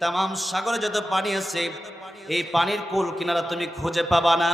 তাম সাগরে যত পানি আছে, এই পানির কুল কিনারা তুমি খুঁজে পাবা না।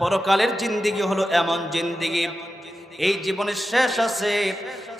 পরকালের জিন্দিগি হলো এমন জিন্দিগি। এই জীবনের শেষ আছে,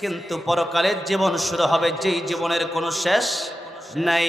কিন্তু পরকালের জীবন শুরু হবে যেই জীবনের কোনো শেষ নাই।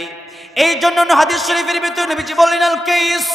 এই জন্য হাদিস শরীফের ভিতরে নবীজি বললেন, আল কাইস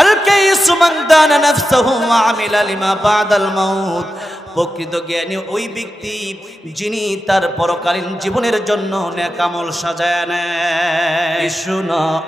আল কাইস মান দানা নাফসাহু ওয়া আমিলা লিমা বাদাল মাউত। প্রকৃত জ্ঞানী ওই ব্যক্তি যিনি তার পরকালীন জীবনের জন্য নেকামল সাজায় নেয়। শোনা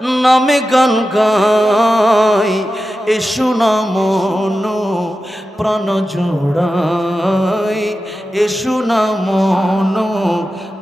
নামে গান গাই। এসো না মনো প্রাণ জোড়াই। এসো না মনো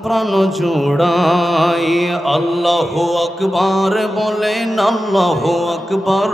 প্রাণ জোড়াই। আল্লাহ আকবার বলেন, আল্লাহ আকবার।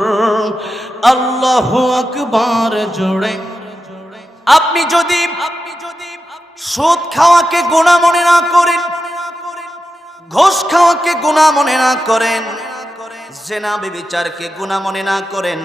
আল্লাহ আকবার জোড়ে আপনি যদি আপনি যদি সুদ খাওয়াকে গোনা মনে না করেন, ঘোষ খাওয়াকে গুণা মনে না করেন, জেনা বিবিচারকে গুণা মনে না করেন,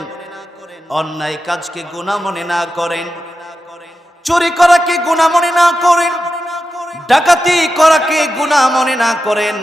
অন্যায় কাজকে গুণা মনে না করেন, চুরি করাকে গুণা মনে না করেন, ডাকাতি করাকে গুণা মনে না করেন,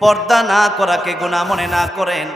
পর্দা না করাকে গুণা মনে না করেন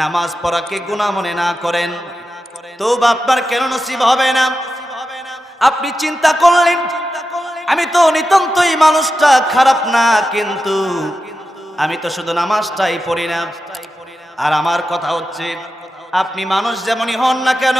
নামাজ পড়াকে গুণা মনে না করেন? তো আপনার কেন নসিব হবে না? আপনি চিন্তা করলেন, আমি তো নিতান্তই মানুষটা খারাপ না, কিন্তু আমি তো শুধু নামাজটাই পড়ি না। আর আমার কথা হচ্ছে, আপনি মানুষ যেমনই হন না কেন,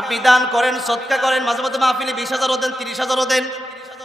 আপনি দান করেন, সৎকা করেন, মাঝে মাঝে মাহফিলে বিশ হাজারও দেন, তিরিশ হাজারও দেন।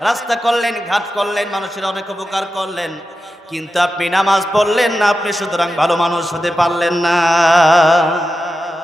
রাস্তা করলেন, ঘাট করলেন, মানুষের অনেক উপকার করলেন। কিন্তু আপনি নামাজ পড়লেন না আপনি সুতরাং ভালো মানুষ হতে পারলেন না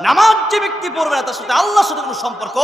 নামাজ যে ব্যক্তি পড়বে না তার সাথে আল্লাহর সাথে কোনো সম্পর্ক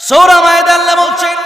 সৌরা মায়েদ আল্লাহ বলছেন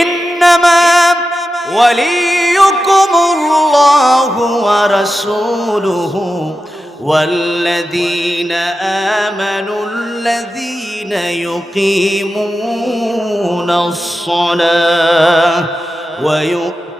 ইন্নামা ওয়ালিয়ুকুমুল্লাহু ওয়া রাসূলুহু والذين آمنوا الذين يقيمون الصلاة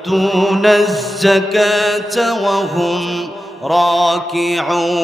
ويؤتون الزكاة وهم راكعون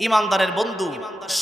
ইমানদারের বন্ধু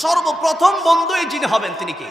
সর্বপ্রথম বন্ধু এই যিনি হবেন তিনি কে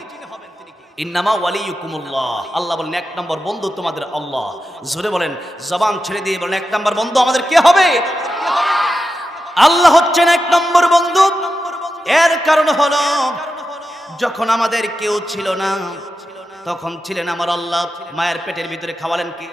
ইন্নামা ওয়ালিয়ুকুমুল্লাহ আল্লাহ বলেন এক নম্বর বন্ধু তোমাদের আল্লাহ জোরে বলেন জবান ছেড়ে দিয়ে বলেন এক নম্বর বন্ধু আমাদের কে হবে আল্লাহ হচ্ছেন এক নম্বর বন্ধু এর কারণ হলো যখন আমাদের কেউ ছিল না তখন ছিলেন আমার আল্লাহ। মায়ের পেটের ভিতরে খাওয়ালেন কি?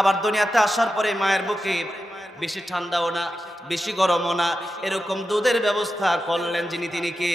আবার দুনিয়াতে আসার পরে মায়ের বুকে বেশি ঠান্ডাও না, বেশি গরমও না, এরকম দুধের ব্যবস্থা করলেন যিনি তিনি কে?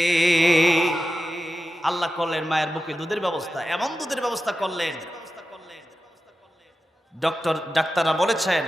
আল্লাহ করলেন মায়ের বুকে দুধের ব্যবস্থা, এমন দুধের ব্যবস্থা করলেন। ডক্টর, ডাক্তাররা বলেছেন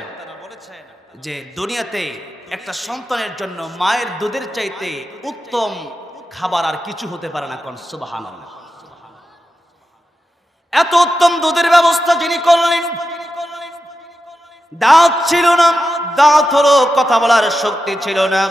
যে দুনিয়াতে একটা সন্তানের জন্য মায়ের দুধের চাইতে উত্তম খাবার আর কিছু হতে পারে না কোন সুবাহান এত উত্তম দুধের ব্যবস্থা যিনি করলেন, দাঁত ছিল না, দাঁত হলো কথা বলার শক্তি ছিল না।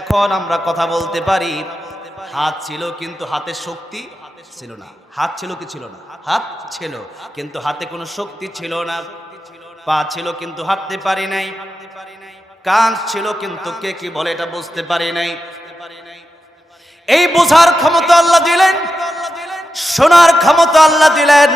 এখন আমরা কথা বলতে পারি, হাত ছিল কিন্তু হাতে শক্তি ছিল না। হাত ছিল কি ছিল না? হাত ছিল, কিন্তু হাতে কোনো শক্তি ছিল না। পা ছিল কিন্তু হাঁটতে পারি নাই। কান ছিল কিন্তু কে কি বলে এটা বুঝতে পারি নাই। এই বোঝার ক্ষমতা আল্লাহ দিলেন। শোনার ক্ষমতা আল্লাহ দিলেন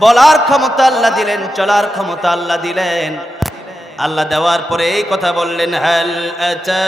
বলার ক্ষমতা আল্লাহ দিলেন চলার ক্ষমতা আল্লাহ দিলেন আল্লাহ দেওয়ার পরে এই কথা বললেন হাল আতা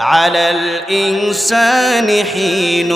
على الإنسان حين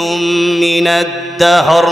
من الدهر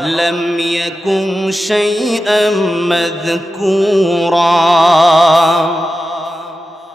لم يكن شيئا مذكورا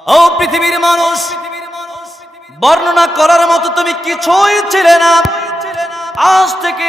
ও পৃথিবীর মানুষ বর্ণনা করার মতো তুমি কিছুই ছিলে না আজ থেকে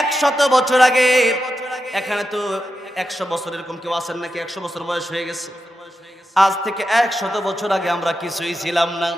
একশত বছর আগে, এখানে তো একশো বছর এরকম কেউ আছেন নাকি? একশো বছর বয়স হয়ে গেছে। আজ থেকে একশত বছর আগে আমরা কিছুই ছিলাম না।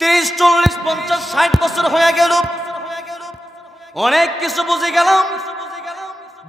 তিরিশ, চল্লিশ, পঞ্চাশ, ষাট বছর হয়ে গেল। অনেক কিছু বুঝে গেলাম।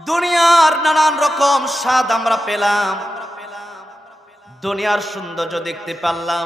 দুনিয়ার নানান রকম স্বাদ আমরা পেলাম। দুনিয়ার সৌন্দর্য দেখতে পারলাম।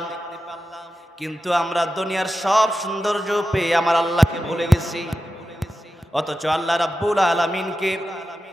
কিন্তু আমরা দুনিয়ার সব সৌন্দর্য পেয়ে আমার আল্লাহকে ভুলে গেছি। অথচ আল্লাহ রাব্বুল আলামিনকে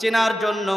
চেনার জন্য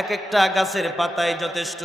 এক একটা গাছের পাতায় যথেষ্ট।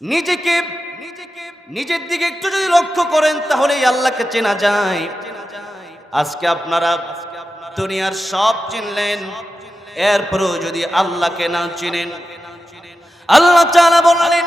নিজেকে, নিজের দিকে একটু যদি লক্ষ্য করেন তাহলেই আল্লাহকে চেনা যায়। আজকে আপনারা দুনিয়ার সব চিনলেন, এরপরও যদি আল্লাহকে না চিনেন, আল্লাহ বললেন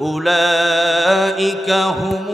أولئك هم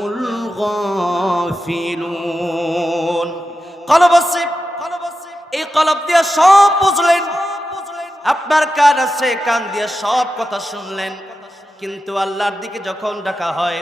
الغافلون قلب الصيب এই কলব দিয়ে সব বুঝলেন আপনার কান আছে কান দিয়ে সব কথা শুনলেন কিন্তু আল্লাহর দিকে যখন ডাকা হয়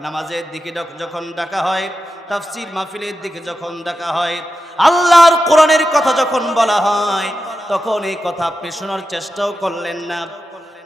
নামাজের দিকে যখ- যখন ডাকা হয় তাফসির মাহফিলের দিকে যখন ডাকা হয় আল্লাহর কোরআনের কথা যখন বলা হয় তখন এই কথা আপনি শোনার চেষ্টাও করলেন না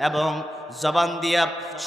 এবং জবান দিয়া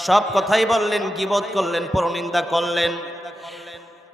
সব কথাই বললেন গিবত করলেন পরনিন্দা করলেন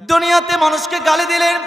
দুনিয়াতে মানুষকে গালি দিলেন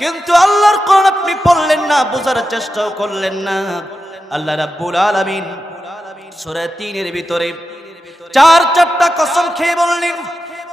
কিন্তু আল্লাহর কোরআন আপনি পড়লেন না বোঝার চেষ্টাও করলেন না আল্লাহ রাব্বুল আলামিন সূরা 3 এর ভিতরে চার চারটা কসম খেয়ে বললেন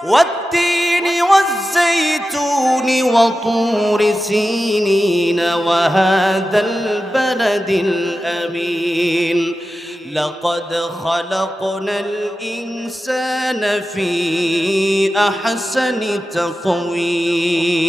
والتين والزيتون وطور سينين وهذا البلد الأمين لقد خلقنا الإنسان في أحسن تقويم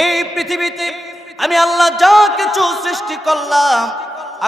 এই পৃথিবীতে আমি আল্লাহ যা কিছু সৃষ্টি করলাম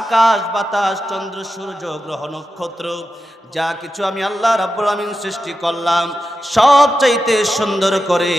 আকাশ বাতাস চন্দ্র সূর্য গ্রহ নক্ষত্র যা কিছু আমি আল্লাহ রাব্বুল আমিন সৃষ্টি করলাম সব চাইতে সুন্দর করে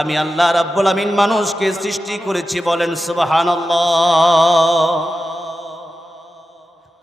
আমি আল্লাহ রাব্বুল আমিন মানুষকে সৃষ্টি করেছি বলেন সুবহানাল্লাহ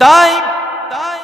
তাই তাই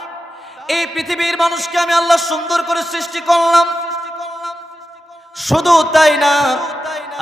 এই পৃথিবীর মানুষকে আমি আল্লাহ সুন্দর করে সৃষ্টি করলাম। শুধু তাই না,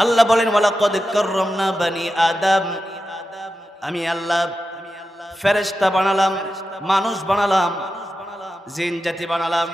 আল্লাহ বলেন ওয়ালা কদ কাররামনা বানি আদম। আমি আল্লাহ ফেরেশতা বানালাম, মানুষ বানালাম, জিন জাতি বানালাম।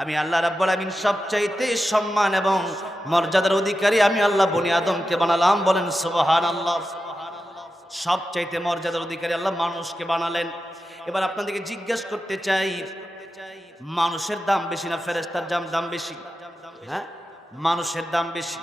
আমি আল্লাহ রাব্বুল আমিন সবচাইতে সম্মান এবং মর্যাদার অধিকারী আমি আল্লাহ বনি আদমকে বানালাম। বলেন, সুবহানাল্লাহ। সবচাইতে মর্যাদার অধিকারী আল্লাহ মানুষকে বানালেন। এবার আপনাদেরকে জিজ্ঞেস করতে চাই, মানুষের দাম বেশি না ফেরেস্তার দাম দাম বেশি? হ্যাঁ? মানুষের দাম বেশি।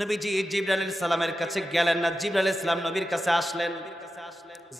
নবীজি আলাইহিস সালামের কাছে গেলেন না, জিব্রাইল আলাইহিস সালাম নবীর কাছে আসলেন।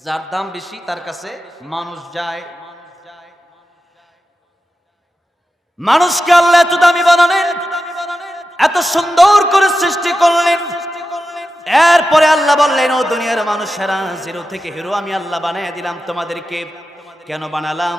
যার দাম বেশি, তার কাছে মানুষ যায়। মানুষকে আল্লাহ এত দামি বানালেন, এত সুন্দর করে সৃষ্টি করলেন। এরপরে আল্লাহ বললেন, ও দুনিয়ার মানুষেরা, জিরো থেকে হিরো আমি আল্লাহ বানিয়ে দিলাম তোমাদেরকে। কেন বানালাম?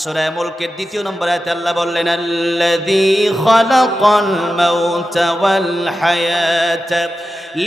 সূরা মুলকের দ্বিতীয় নম্বর আয়াতে আল্লাহ বললেন, আল্লাযী খালাকাল মাউতা ওয়াল হায়াতা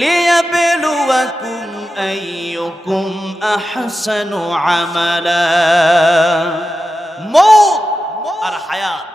লিয়াবলুয়াকুম আইয়ুকুম আহসানু আমালা। মৌত আর হায়াত,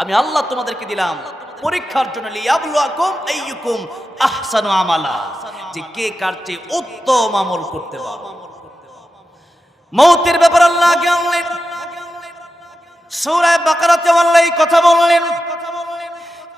আমি আল্লাহ তোমাদেরকে দিলাম। পরীক্ষার জন্য লিয়াবলুয়াকুম আইয়ুকুম আহসানু আমালা যে কে কার চেয়ে উত্তম আমল করতে পারো মৌতের ব্যাপার আল্লাহ আগে আনলেন সূরা বাকারাতে আল্লাহ এই কথা বললেন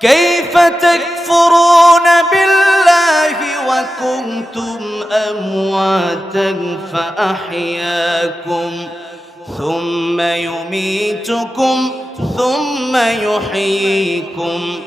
كيف تكفرون بالله وكنتم أمواتا فأحياكم ثم يميتكم ثم يحييكم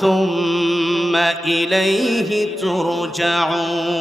ثم إليه ترجعون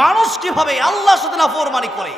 মানুষ কিভাবে আল্লাহর সাথে নাফরমানি করে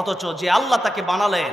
অথচ যে আল্লাহ তাকে বানালেন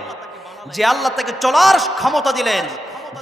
যে আল্লাহ তাকে চলার ক্ষমতা দিলেন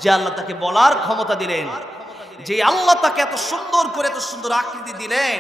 যে আল্লাহ তাকে বলার ক্ষমতা দিলেন যে আল্লাহ তাকে এত সুন্দর করে এত সুন্দর আকৃতি দিলেন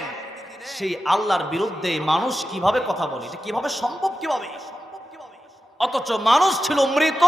সেই আল্লাহর বিরুদ্ধে মানুষ কিভাবে কথা বলে এটা কিভাবে সম্ভব কিভাবে অথচ মানুষ ছিল মৃত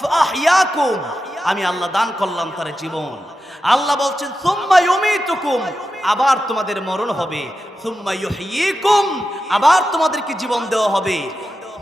ফাহইয়াকুম। আমি আল্লাহ দান করলাম তার জীবন। আল্লাহ বলছেন, সুম্মা ইউমিতুকুম আবার তোমাদের মরণ হবে। সুম্মা ইউহয়িকুম আবার তোমাদেরকে জীবন দেওয়া হবে।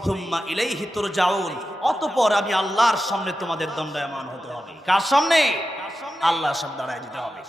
সুম্মা ইলাইহি তুরজাউন অতঃপর আমি আল্লাহর সামনে তোমাদের দণ্ডায়মান হতে হবে। কার সামনে? আল্লাহর সামনে দাঁড়ায় দিতে হবে।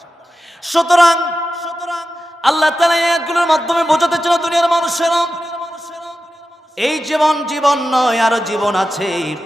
সুতরাং সুতরাং, আল্লাহ তাআলা এই আয়াতগুলোর মাধ্যমে বোঝাতে চান, দুনিয়ার মানুষেরা, এই জীবন জীবন নয়, আরও জীবন আছে।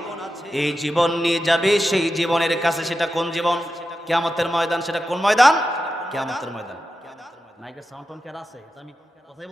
এই জীবন নিয়ে যাবে সেই জীবনের কাছে সেটা কোন জীবন? কেয়ামতের ময়দান সেটা কোন ময়দান? কেয়ামতের ময়দান। মাইকের সাউন্ড টন আমি কথাই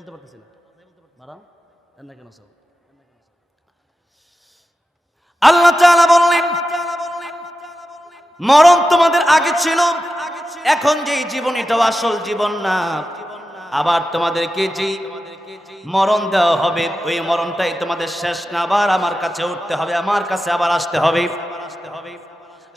আল্লাহ তাআলা বললেন মরণ তোমাদের আগে ছিল এখন যে জীবন এটাও আসল জীবন না। আবার তোমাদেরকে যেই মরণ দেওয়া হবে। ওই মরণটাই তোমাদের শেষ না, আবার আমার কাছে উঠতে হবে, আমার কাছে আবার আসতে হবে।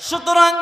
সুতরাং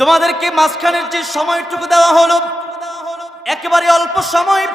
তোমাদেরকে মাঝখানের যে সময়টুকু দেওয়া হলো, একেবারে অল্প সময়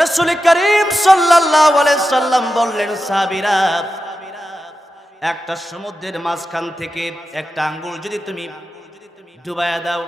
রসুল করিম সাল্লাম বললেন সাবিরা একটা সমুদ্রের মাঝখান থেকে একটা আঙ্গুল যদি তুমি ডুবায়া দাও,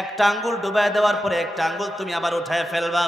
একটা আঙ্গুল ডুবায়া দেওয়ার পরে একটা আঙ্গুল তুমি আবার উঠায় ফেলবা।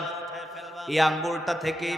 এই আঙ্গুলটা থেকে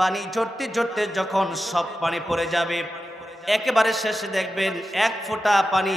পানি ঝরতে ঝরতে যখন সব পানি পড়ে যাবে, একেবারে শেষে দেখবেন এক ফোঁটা পানি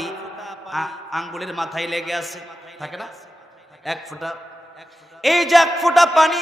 আঙ্গুলের মাথায় লেগে আছে। থাকে না? এক ফোঁটা। এই যে এক ফোঁটা পানি,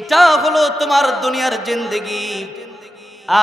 এটা হলো তোমার দুনিয়ার জিন্দেগি।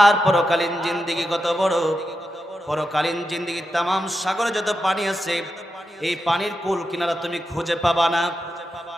আর পরকালীন জিন্দেগি কত বড়? পরকালীন জিন্দেগি তামাম সাগরে যত পানি আছে, এই পানির কুল কিনারা তুমি খুঁজে পাবা না।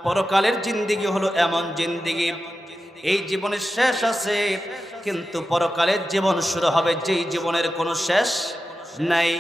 পরকালের জিন্দেগি হলো এমন জিন্দেগি। এই জীবনের শেষ আছে, কিন্তু পরকালের জীবন শুরু হবে যেই জীবনের কোনো শেষ নাই।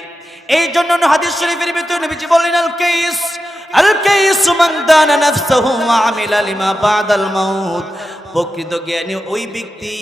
এই জন্য হাদিস শরীফের ভিতরে নবীজি বললেন, আল কাইস আল কাইস মান দানা নাফসাহু ওয়া আমিলা লিমা বাদাল মাউত। প্রকৃত জ্ঞানী ওই ব্যক্তি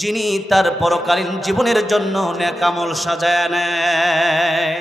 যিনি তার পরকালীন জীবনের জন্য নেকামল সাজায় নেয়।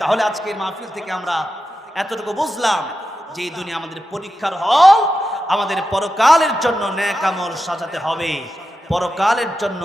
তাহলে আজকের মাহফিল থেকে আমরা এতটুকু বুঝলাম যে এই দুনিয়া আমাদের পরীক্ষার হল আমাদের পরকালের জন্য ন্যাকামল সাজাতে হবে পরকালের জন্য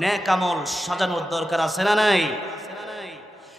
ন্যাকামল সাজানোর দরকার আছে না নাই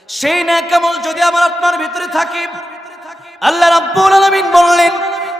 সেই ন্যাকামল যদি আমার আপনার ভিতরে থাকে আল্লাহ রাব্বুল আলামিন বললেন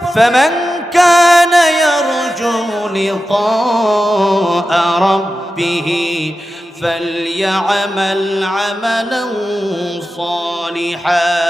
ফামান কানা ইয়ারজু লিqa'a রাব্বিহ فليعمل عملا صالحا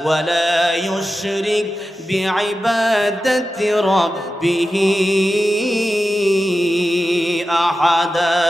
ولا يشرك بعبادة ربه أحدا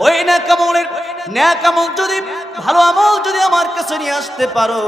ওই ন্যাকামলের ন্যাকামল যদি ভালো আমল যদি আমার কাছে নিয়ে আসতে পারো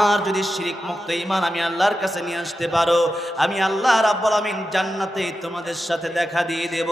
আর যদি শিরিক মুক্ত ইমান আমি আল্লাহর কাছে নিয়ে আসতে পারো আমি আল্লাহ রাব্বুল আমিন জান্নাতে তোমাদের সাথে দেখা দিয়ে দেব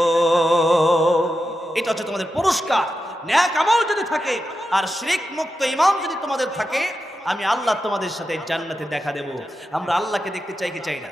এটা হচ্ছে তোমাদের পুরস্কার ন্যাক আমল যদি থাকে আর শিরিক মুক্ত ইমান যদি তোমাদের থাকে আমি আল্লাহ তোমাদের সাথে জান্নাতে দেখা দেব। আমরা আল্লাহকে দেখতে চাই কি চাই না?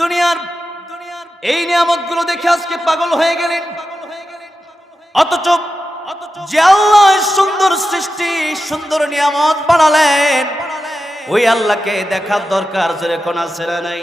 দুনিয়ার দুনিয়ার এই নিয়ামতগুলো দেখে আজকে পাগল হয়ে গেলেন। অথচ যে আল্লাহ সুন্দর সৃষ্টি, সুন্দর নিয়ামত বানালেন, ওই আল্লাহকে দেখার দরকার জোরে কোনা সেরা নাই।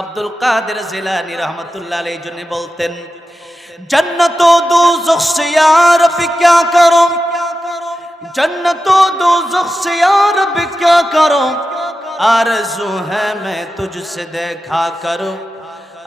আব্দুল কাদের জেলানি রহমতুল্লাহ এই জন্য বলতেন, জান্নাত দু জোসিয়া ফিকা করম जन्नत दोज़ख से यार भी क्या करो आरज़ू है मैं तुझसे देखा करूं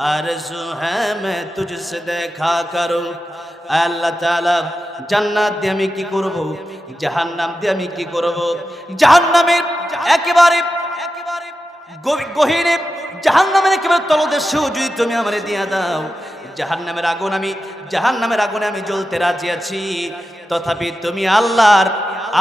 आरज़ू है मैं तुझसे দেখা করো আল্লাহ তাআলা জান্নাত দিয়ে আমি কি করব জাহান্নাম দিয়ে আমি কি করব জাহান্নামের একেবারে একেবারে গভী- গহীরে জাহান্নামের একেবারে তলদেশেও যদি তুমি আমারে দিয়া দাও জাহান্নামের আগুন আমি জাহান্নামের আগুনে আমি জ্বলতে রাজি আছি তথাপি তুমি আল্লাহর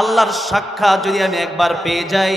আল্লাহর সাক্ষাৎ যদি আমি একবার পেয়ে যাই,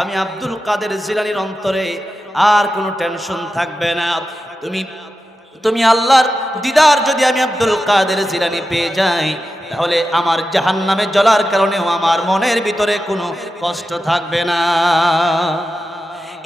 আমি আব্দুল কাদের জিলানির অন্তরে আর কোনো টেনশন থাকবে না। তুমি তুমি আল্লাহর দিদার যদি আমি আব্দুল কাদের জিলানি পেয়ে যাই, তাহলে আমার জাহান্নামে জ্বলার কারণেও আমার মনের ভিতরে কোনো কষ্ট থাকবে না।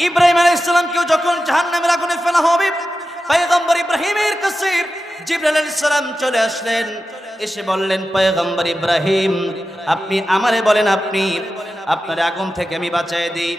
ইব্রাহিম আলাইহিসসালামকেও যখন জাহান্নামের আগুনে ফেলা হবে, পয়গম্বর ইব্রাহিমের কাছে জিবরাইল আলাইহিস সালাম চলে আসলেন। এসে বললেন, পয়গম্বর ইব্রাহিম, আপনি আমারে বলেন আপনি, আপনার আগুন থেকে আমি বাঁচাই দিই।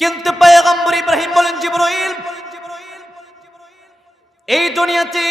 কিন্তু পয়গম্বর ইব্রাহিম বলেন, জিবরাইল, এই দুনিয়াতে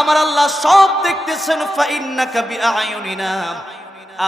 আমার আল্লাহ সব দেখতেছেন, ফাইন্নাকা বিআয়ুনিনা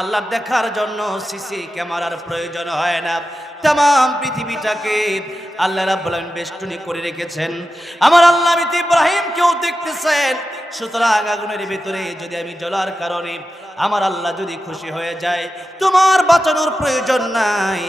আল্লাহ দেখার জন্য সিসি ক্যামেরার প্রয়োজন হয় না। তাম পৃথিবীটাকে আল্লাহ রাব্বুল আলামিন বেষ্টনী করে রেখেছেন। আমার আল্লাহ আমি তো ইব্রাহিমকেও দেখতেছেন। সুতরাং আগুনের ভিতরে যদি আমি জ্বলার কারণে আমার আল্লাহ যদি খুশি হয়ে যায়, তোমার বাঁচানোর প্রয়োজন নাই।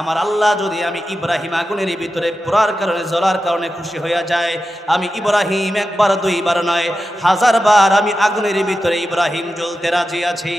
আমার আল্লাহ যদি আমি ইব্রাহিম আগুনের ভিতরে পোড়ার কারণে, জ্বলার কারণে খুশি হয়ে যায়, আমি ইব্রাহিম একবার, দুইবার নয় হাজার বার আমি আগুনের ভিতরে ইব্রাহিম জ্বলতে রাজি আছি।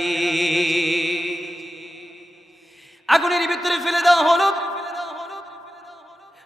আগুনের ভিতরে ফেলে দেওয়া হলো।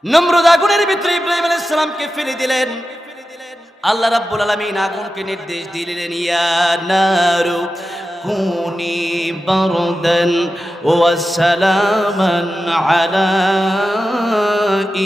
নমরুদ আগুনের ভিতরে ইব্রাহিম আলাইহিস সালামকে ফেলে দিলেন। আল্লাহ রাব্বুল আলামিন আগুনকে নির্দেশ দিলেন, ইয়া নারু কুনি বারদান ওয়া সালামান আলা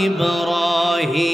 ইব্রাহিম।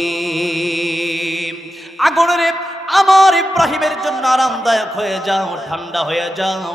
আগুনের আমার ইব্রাহিমের জন্য আরামদায়ক হয়ে যাও, ঠান্ডা হয়ে যাও।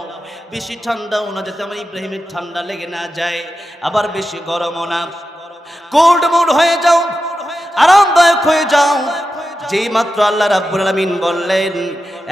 বেশি ঠান্ডাও না যাতে আমার ইব্রাহিমের ঠান্ডা লেগে না যায়, আবার বেশি গরমও না। কোল্ড মুড হয়ে যাও, আরামদায়ক হয়ে যাও। যেই মাত্র আল্লাহ রাব্বুল আলামিন বললেন,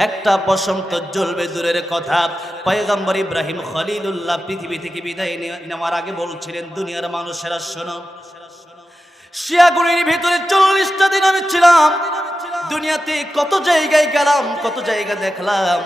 একটা পশম তো জ্বলবে দূরের কথা। পয়গম্বর ইব্রাহিম খলিলুল্লাহ পৃথিবী থেকে বিদায় নেওয়ার আগে বলছিলেন, দুনিয়ার মানুষেরা শোনো, শিয়াগুড়ির ভিতরে চল্লিশটা দিন আমি ছিলাম। দুনিয়াতে কত জায়গায় গেলাম, কত জায়গা দেখলাম।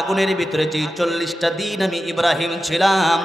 আগুনের ভিতরে যে চল্লিশটা দিন আমি ইব্রাহিম ছিলাম,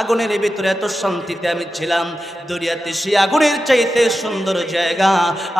আগুনের ভিতরে এত শান্তিতে আমি ছিলাম। দুনিয়াতে সে আগুনের চাইতে সুন্দর জায়গা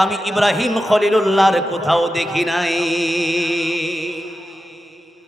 আমি ইব্রাহিম খলিলুল্লাহর কোথাও দেখি নাই।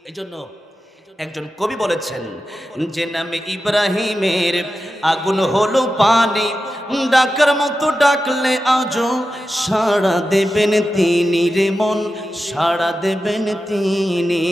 এই জন্য একজন কবি বলেছেন, যে নামে ইব্রাহিমের আগুন হলো পানি ডাকার মতো ডাকলে আজও সাড়া দেবেন তিনি রে মন, সাড়া দেবেন তিনি।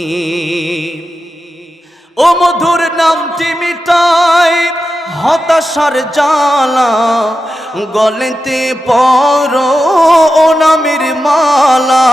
ও মধুর নামটি মিটাই হতাশার জালা গলেতে পর ও নামের মালা,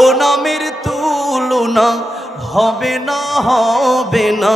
ও নামের তুলনা হবে না হবে না,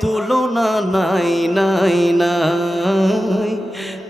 তুলনা নাই নাই নাই।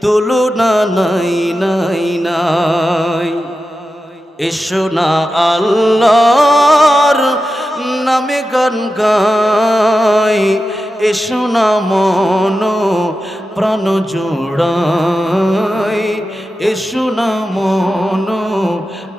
তুলনা নাই নাই নাই। এসো না আল্লাহর নামে গান গাই। এসো না মন প্রাণ জোড়াই। এসো না মন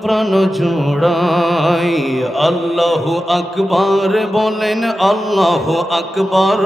প্রাণ জোড়াই। আল্লাহ আকবার বলেন, আল্লাহ আকবার।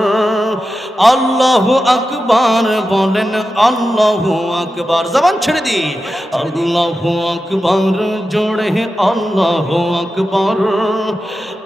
আল্লাহ আকবার বলেন, আল্লাহ আকবার। জবান ছেড়ে দি। আল্লাহ আকবার জোড়ে, আল্লাহ আকবার।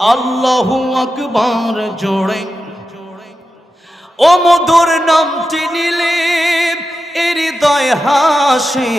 আল্লাহ আকবার জোড়ে। ও মধুর নামটি নিলে হৃদয় হাসে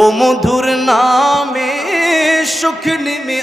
ও মধুর নামে সুখ নেমে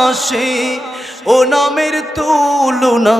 আসে। ও নামের তুলনা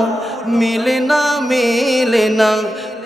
মিলে না মিলে না,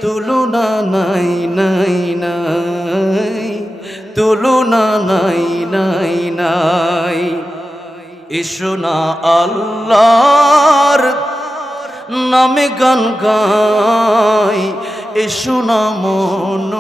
তুলনা নাই নাই নাই, তুলনা নাই নাই নাই। এসো না আল্লাহর নামে গান গাই। এসো না মন,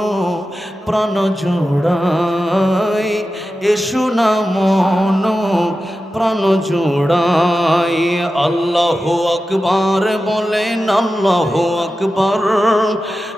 প্রাণ জোড়াই। এসো না মন, প্রাণ জোড়াই। আল্লাহ আকবার বলেন, আল্লাহ আকবার।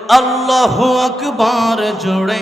আল্লাহ আকবার জোড়ে।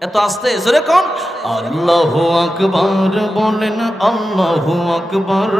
এত আস্তে, জোরে কোন? আল্লাহ আকবার বলেন, আল্লাহ আকবার।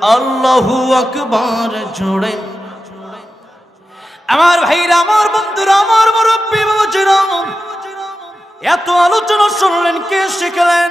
আল্লাহ আকবার জোড়ে। আমার ভাইরা, আমার বন্ধুরা, আমার মুরব্বী বাবুজিরা এত আলোচনা শুনলেন, কে শিখলেন?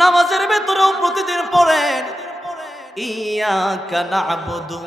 নামাজের ভেতরেও প্রতিদিন পড়েন, ইয়াকা না'বুদু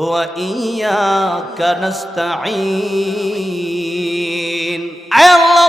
ওয়া ইয়াকা নাস্তাঈন। আয় আল্লাহ,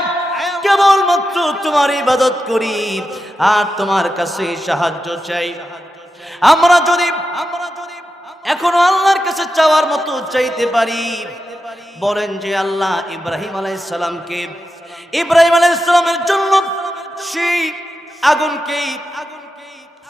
কেবলমাত্র তোমার ইবাদত করি, আর তোমার কাছে সাহায্য চাই। আমরা যদি আমরা এখনও আল্লাহর কাছে চাওয়ার মতো চাইতে পারি। বলেন যে আল্লাহ ইব্রাহিম আলাইসালামকে ইব্রাহিম আলাইসালামের জন্য সেই আগুনকেই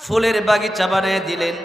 ফুলের বাগিচা বানিয়ে দিলেন।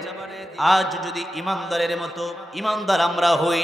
আজ যদি ইমানদারের মতো, ইমানদার আমরা হই,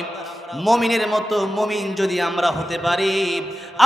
মমিনের মতো মমিন যদি আমরা হতে পারি,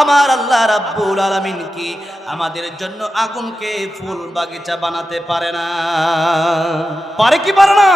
আমার আল্লাহ রাব্বুল আলামিন কি আমাদের জন্য আগুনকে ফুল বাগিচা বানাতে পারে না? পারে কি পারে না?